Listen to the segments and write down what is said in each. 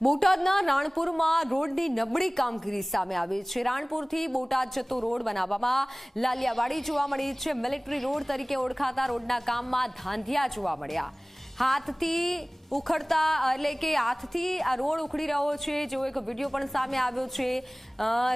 બોટાદના રાણપુરમાં રોડની નબળી કામગીરી સામે આવી છે. રાણપુરથી બોટાદ જતો રોડ બનાવવામાં લાલિયાવાડી જોવા મળી છે. મિલિટરી રોડ તરીકે ઓળખાતા રોડના કામમાં ધાંધિયા જોવા મળ્યા. હાથથી ઉખડતા, એટલે કે હાથથી આ રોડ ઉખડી રહ્યો છે. જેવો એક વીડિયો પણ સામે આવ્યો છે.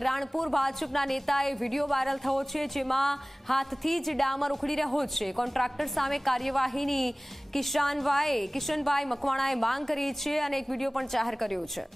રાણપુર ભાજપના નેતાએ વીડિયો વાયરલ થયો છે, જેમાં હાથથી જ ડામર ઉખડી રહ્યો છે. કોન્ટ્રાક્ટર સામે કાર્યવાહીની કિશાનભાઈ, કિશનભાઈ મકવાણાએ માંગ કરી છે અને એક વીડિયો પણ જાહેર કર્યો છે.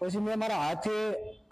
પછી મેં મારા હાથે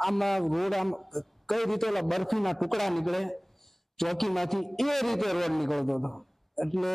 આમ રોડ આમ કઈ રીતે બરફીના ટુકડા નીકળે? ચોકીમાંથી એ રીતે રોડ નીકળતો હતો. એટલે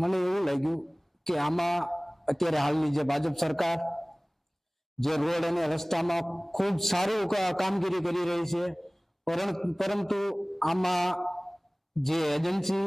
મને એવું લાગ્યું કે આમાં અત્યારે હાલની જે ભાજપ સરકાર, જે રોડ અને રસ્તામાં ખૂબ સારું કામગીરી કરી રહી છે પરંતુ આમાં જે એજન્સી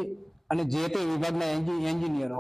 અને જે તે વિભાગના એન્જિનિયરો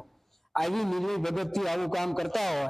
આવી મિલી ભગતથી આવું કામ કરતા હોય,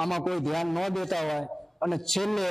આમાં કોઈ ધ્યાન ન દેતા હોય અને છેલ્લે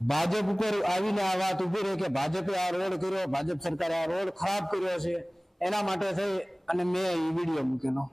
ભાજપ ઉપર આવીને આ વાત ઊભી રહી કે ભાજપે આ રોડ કર્યો, ભાજપ સરકારે આ રોડ ખરાબ કર્યો છે. એના માટે થઈ અને મેં એ વીડિયો મૂકેલો.